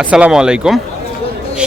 আসসালামু আলাইকুম।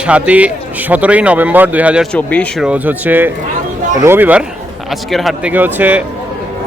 সাতই, সতেরোই নভেম্বর দুই হাজার চব্বিশ, রোজ হচ্ছে রবিবার। আজকের হাট থেকে হচ্ছে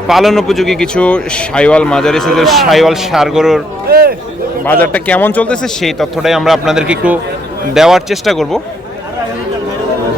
পালন উপযোগী কিছু সাইওয়াল মাঝারি সাইজের সাইওয়াল সার গরুর বাজারটা কেমন চলতেছে সেই তথ্যটাই আমরা আপনাদেরকে একটু দেওয়ার চেষ্টা করব।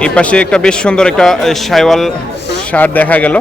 এই পাশে একটা বেশ সুন্দর একটা সাইওয়াল সার দেখা গেল।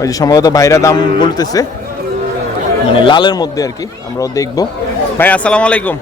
ওই যে সম্ভবত ভাইরা দাম বলতেছে। মানে লালের মধ্যে আর কি, আমরাও দেখব। ভাই আসসালামু আলাইকুম।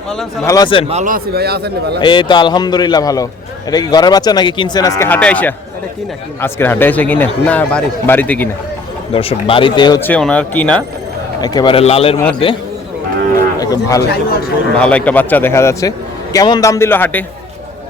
ভালো আছেন? ভালো আছি ভাই আছেন ভালো? এই তো আলহামদুলিল্লাহ ভালো। এটা কি ঘরের বাচ্চা নাকি কিনছেন আজকে হাটে আইসা? এটা কি না হাটে আইসা কিনে? না বাড়ি। বাড়িতে কিনে। দর্শক বাড়িতে হচ্ছে ওনার কিনা একেবারে লালের মধ্যে। একে ভালো ভালো একটা বাচ্চা দেখা যাচ্ছে। কেমন দাম দিল হাটে?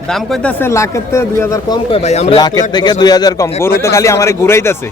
দাম কইতাছে লাখের থেকে দুই হাজার কম কয় ভাই আমরা লাখের থেকে দুই হাজার কম। গরু তো খালি আমারে ঘুরাইতেছে।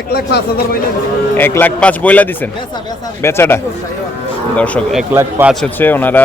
এক লাখ পাঁচ হাজার এক লাখ পাঁচ বইলা দিছেন? বেচা বেচা। বেচাটা? দর্শক এক লাখ পাঁচ হচ্ছে ওনারা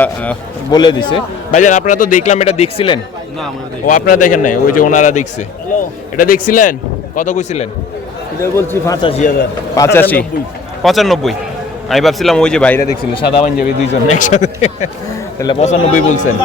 বলে দিছে। ভাইজান আপনারা তো দেখলাম এটা দেখছিলেন? ও আপনারা দেখেন নাই ওই যে ওনারা দেখছে। এটা দেখছিলেন? কত কইছিলেন? বলছি পঁচাশি হাজার। পঁচাশি? পঁচানব্বই। আমি ভাবছিলাম ওই যে ভাইরা দেখছিল সাদা পাঞ্জাবি দুইজন একসাথে। তাহলে পঁচানব্বই বলছেন।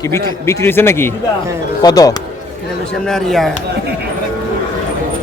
কি বিক্রি- বিক্রি হয়েছে নাকি? কত?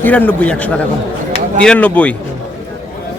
তিরানব্বই একশো টাকা কম তিরানব্বই।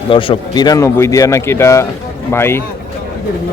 দর্শক তিরানব্বই দিয়া নাকি এটা ভাই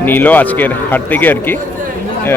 নিল আজকের হাট থেকে আর কি।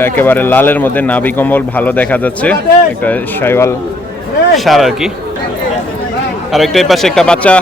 একেবারে লালের মধ্যে নাবি কম্বল ভালো দেখা যাচ্ছে একটা সাইওয়াল সার আর কি। আর একটা পাশে একটা বাচ্চা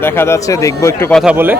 দেখা যাচ্ছে দেখব একটু কথা বলে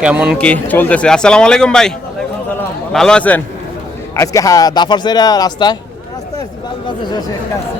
কেমন কি চলতেছে। আসসালামু আলাইকুম ভাই। ভালো আছেন? আজকে হা- দাফার সেরা রাস্তায়?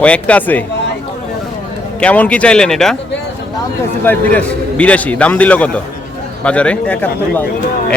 ও একটা আছে? কেমন কি চাইলেন এটা? বিরাশি। দাম দিল কত বাজারে?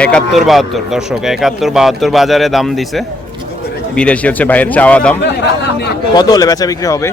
একাত্তর বাহাত্তর। দর্শক একাত্তর বাহাত্তর বাজারে দাম দিছে। বিরাশি হচ্ছে ভাইয়ের চাওয়া দাম। কত হলে বেচা বিক্রি হবে?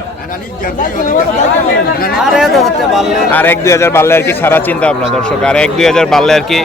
আর এক দুই হাজার বাড়লে আর কি ছাড়ার চিন্তা ভাবনা দর্শক। আর এক দুই হাজার বাড়লে আর কি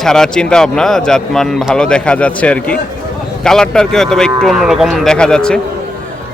ছাড়ার চিন্তা ভাবনা জাতমান ভালো দেখা যাচ্ছে আর কি। কালারটা আর কি হয়তো একটু অন্যরকম দেখা যাচ্ছে।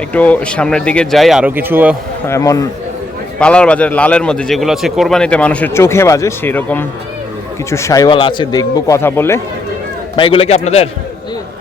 একটু সামনের দিকে যাই আরও কিছু এমন পালার বাজার লালের মধ্যে যেগুলো আছে কোরবানিতে মানুষের চোখে বাজে সেই রকম কিছু সাইওয়াল আছে দেখব কথা বলে। ভাই এগুলো কি আপনাদের?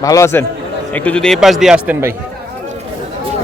ভালো আছেন? একটু যদি এই পাশ দিয়ে আসতেন ভাই।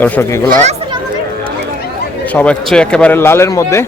দর্শক এগুলা সব হচ্ছে একেবারে লালের মধ্যে।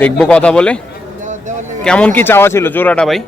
দেখব কথা বলে। কেমন কি চাওয়া ছিল জোড়াটা ভাই?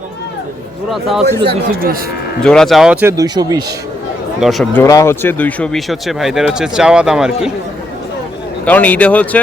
জোড়া চাওয়া হচ্ছে দুইশো বিশ। দর্শক জোড়া হচ্ছে দুইশো বিশ হচ্ছে ভাইদের হচ্ছে চাওয়া দাম আর কি। কারণ ঈদে হচ্ছে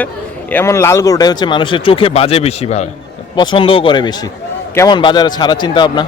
এমন লাল গরুটাই হচ্ছে মানুষের চোখে বাজে বেশি ভালো পছন্দও করে বেশি। কেমন বাজারে ছাড়া চিন্তা ভাবনা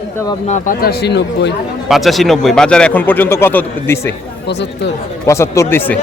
চিন্তা ভাবনা পঁচাশি নব্বই। পঁচাশি নব্বই। বাজার এখন পর্যন্ত কত দিছে? পঁচাত্তর। পঁচাত্তর দিছে।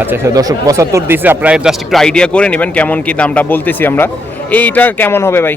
আচ্ছা আচ্ছা দর্শক পঁচাত্তর দিছে। আপনারা জাস্ট একটু আইডিয়া করে নেবেন কেমন কি দামটা বলতেছি আমরা। এইটা কেমন হবে ভাই?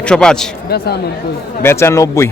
একশো পাঁচ। বেচা নব্বই। বেচা নব্বই।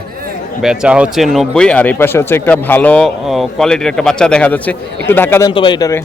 বেচা হচ্ছে নব্বই। আর এই পাশে হচ্ছে একটা ভালো কোয়ালিটির একটা বাচ্চা দেখা যাচ্ছে। একটু ধাক্কা দেন তো ভাই এটারে।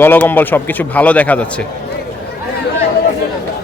গলকম্বল সব কিছু ভালো দেখা যাচ্ছে।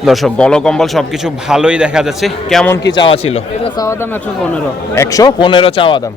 দর্শক গলকম্বল সব কিছু ভালোই দেখা যাচ্ছে। কেমন কি চাওয়া ছিল? একশো পনেরো। চাওয়া দাম।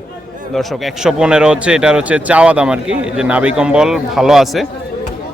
দর্শক একশো পনেরো হচ্ছে এটার হচ্ছে চাওয়া দাম আর কি। এই যে নাবি কম্বল ভালো আছে।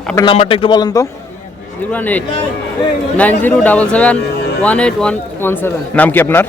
আপনার নাম্বারটা একটু বলেন তো। নাম কি আপনার?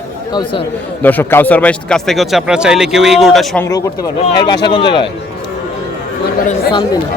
দর্শক কাউসার ভাই কাছ থেকে হচ্ছে আপনারা চাইলে কেউ এই গরুটা সংগ্রহ করতে পারবেন। ভাইয়ের বাসা কোন জায়গায়?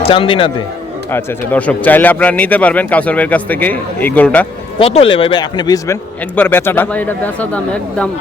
চান্দিনাতে। আচ্ছা আচ্ছা দর্শক চাইলে আপনারা নিতে পারবেন কাউসার ভাইয়ের কাছ থেকে এই গরুটা। কত হলে ভাই ভাই আপনি বেচবেন? একবার বেচাটা? ভাই এটা বেচা দাম একদম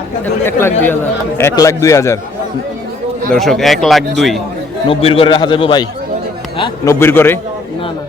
এক- লাখ দুই হাজার। এক লাখ দুই হাজার। দর্শক এক লাখ দুই। নব্বইর করে রাখা যাব ভাই? হ্যাঁ? নব্বইর করে না না।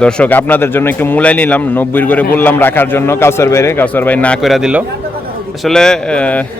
দর্শক আপনাদের জন্য একটু মূলাই নিলাম। নব্বইর করে বললাম রাখার জন্য কাউসার ভাইরে। কাউসার ভাই না করে দিল। আসলে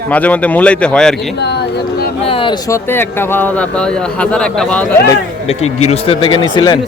মাঝে মধ্যে মূলাইতে হয় আর কি। শতে একটা পাওয়া যায় হাজার একটা পাওয়া যায়। দেখি গিরুস্তের থেকে নিছিলেন।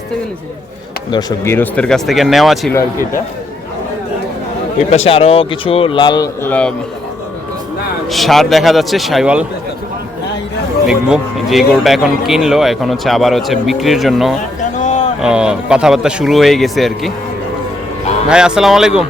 দর্শক, গৃহস্থের কাছ থেকে নেওয়া ছিল আর কি এটা। এই পাশে আরও কিছু লাল সার দেখা যাচ্ছে, সাইওয়াল। দেখব যে গরুটা এখন কিনলো, এখন হচ্ছে আবার হচ্ছে বিক্রির জন্য কথাবার্তা শুরু হয়ে গেছে আর কি। ভাই, আসসালামু আলাইকুম।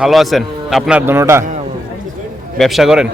ভালো আছেন? আপনার দোনোটা? ব্যবসা করেন?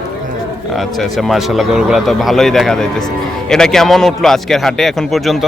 আচ্ছা আচ্ছা মার্শাল্লাহ গরুগুলা তো ভালোই দেখা যাইতেছে। এটা কেমন উঠল আজকের হাটে এখন পর্যন্ত?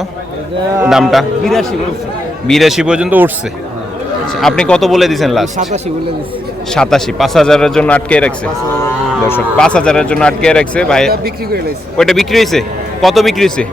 দামটা? বিরাশি বিরাশি পর্যন্ত উঠছে। আপনি কত বলে দিয়েছেন লাস্ট সাতাশি পাঁচ হাজারের জন্য আটকে রাখছে। দর্শক পাঁচ হাজারের জন্য আটকে রাখছে ভাই। ওইটা বিক্রি হয়েছে কত বিক্রি হয়েছে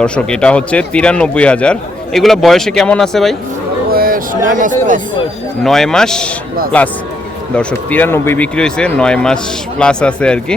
দর্শক এটা হচ্ছে তিরানব্বই হাজার। এগুলা বয়সে কেমন আছে ভাই? নয় মাস প্লাস দর্শক তিরানব্বই বিক্রি হয়েছে নয় মাস প্লাস আছে আর কি।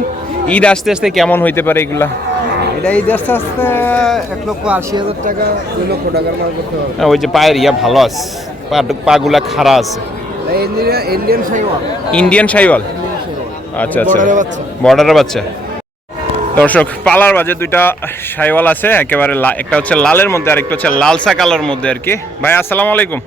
ঈদ আসতে আসতে কেমন হইতে পারে এগুলা? এটা এই দেশটা আসতে এক লক্ষ আশি হাজার টাকা দুই লক্ষ টাকার মাল করতে হবে। হ্যাঁ, ওই যে পায়ের ইয়া ভালো আছে। পা পাগুলা খাড়া আছে। ইন্ডিয়ান শাইওয়াল আচ্ছা আচ্ছা। বর্ডারের বাচ্চা। দর্শক পালার বাজে দুইটা শাইওয়াল আছে একেবারে একটা হচ্ছে লালের মধ্যে আর একটা হচ্ছে লালসা কালার মধ্যে আর কি। ভাই আসসালামু আলাইকুম।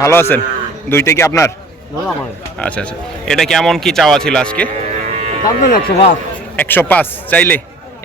ভালো আছেন? দুইটা কি আপনার? আচ্ছা আচ্ছা। এটা কেমন কি চাওয়া ছিল আজকে? একশো পাঁচ চাইলে।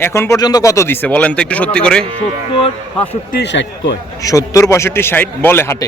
এখন পর্যন্ত কত দিছে? বলেন তো একটু সত্যি করে। সত্তর পাঁষট্টি ষাট কয়? সত্তর পঁয়ষট্টি ষাট বলে হাটে।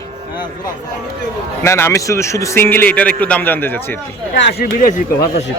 না না আমি শুধু শুধু সিঙ্গেলি এটার একটু দাম জানতে চাচ্ছি আর কি। আশি বিরাশি পঁচাশি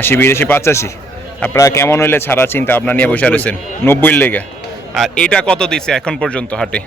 আশি বিরাশি পঁচাশি। আপনারা কেমন হইলে ছাড়া চিন্তা আপনার নিয়ে বসে রয়েছেন? নব্বই লেগে। আর এটা কত দিছে এখন পর্যন্ত হাটে?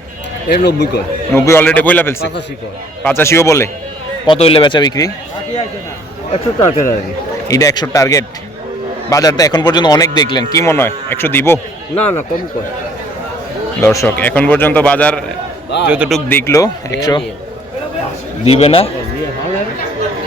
নব্বই নব্বই অলরেডি বইলা ফেলছে? পঁচাশিও বলে। কত হইলে বেচা বিক্রি? একশো কি। এটা একশো টার্গেট বাজারটা এখন পর্যন্ত অনেক দেখলেন। কি মনে হয়? একশো দিব? না না কম কয় দর্শক এখন পর্যন্ত বাজার যতটুক দেখল একশো দিবে না?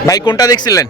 ভাই কোনটা দেখছিলেন?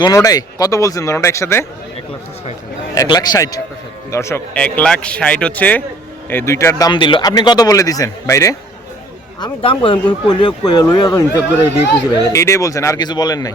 দোনোটাই? কত বলছেন দোনোটা একসাথে? এক লাখ ষাট। দর্শক এক লাখ ষাট হচ্ছে এই দুইটার দাম দিল। আপনি কত বলে দিছেন বাইরে? আমি দাম কম কইলে কইলে হিসাব করে দিয়ে কিছু এইটাই বলছেন আর কিছু বলেন নাই?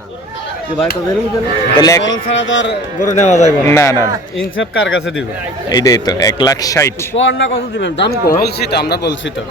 তাহলে এক ছাড়া তো আর গরু নেওয়া যায় না। না না, ইনসেপ কার কাছে দিব? এইটাই তো এক লাখ ষাট। কর না কত দিবেন? দাম কর বলছি তো আমরা বলছি তো।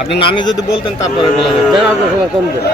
আপনি নামে যদি বলতেন তারপরে বলা যাবে। জানা তো কম দেন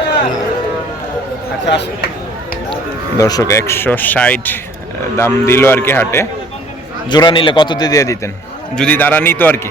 আচ্ছা দর্শক একশো ষাট দাম দিল আর কি হাটে। জোড়া নিলে কত দিয়ে দিতেন? যদি তারা নিত আর কি।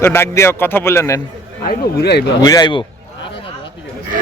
তো ডাক দিয়ে কথা বলে নেন। আইবো ঘুরে আইবো। ঘুরে আইব।